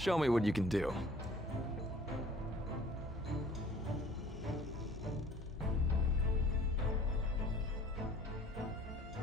Show me what you can do.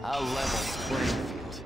A level playing field.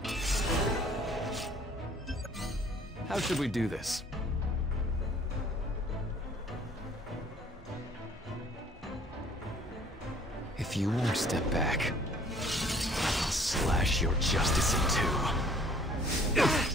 How should we do this? If you won't step back, I'll slash your justice in two.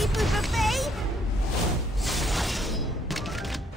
Seafood buffet?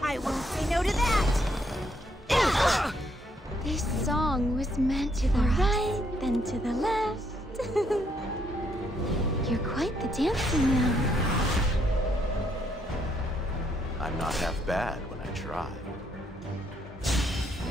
I won't say no to that. This song was meant to the right, then to the left. You're quite the dancer now. I'm not half bad when I try.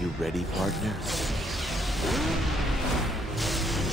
You ready, partner?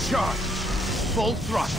Charge! Full thrust!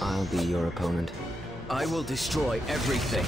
I'll be your opponent. I will destroy everything.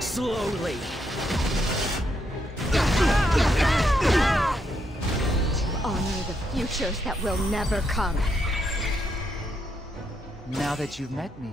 Slowly. Honor the futures that will never come. Now that you've met me,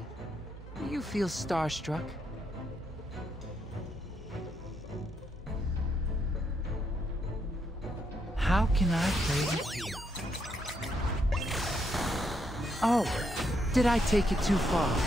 do you feel starstruck? How can I play with you? Oh, did I take it too far?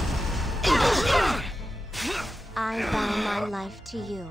I vow my life to you.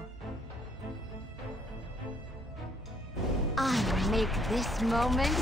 I make this moment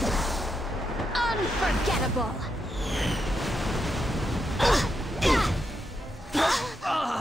unforgettable.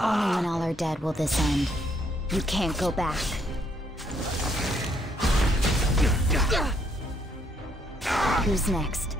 Only when all are dead will this end. You can't go back. Who's next?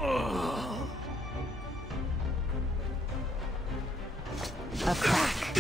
A crack.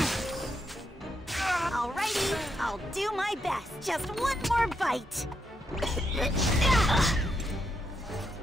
Alrighty, I'll do my best. Just one more bite.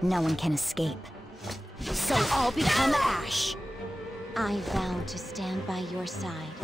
No one can escape. So I'll become ash. I vow to stand by your side.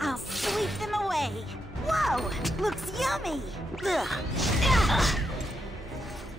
I'll sweep them away. Whoa, looks yummy.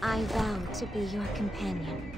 I vow to be your companion.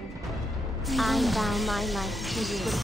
I vow my life to you.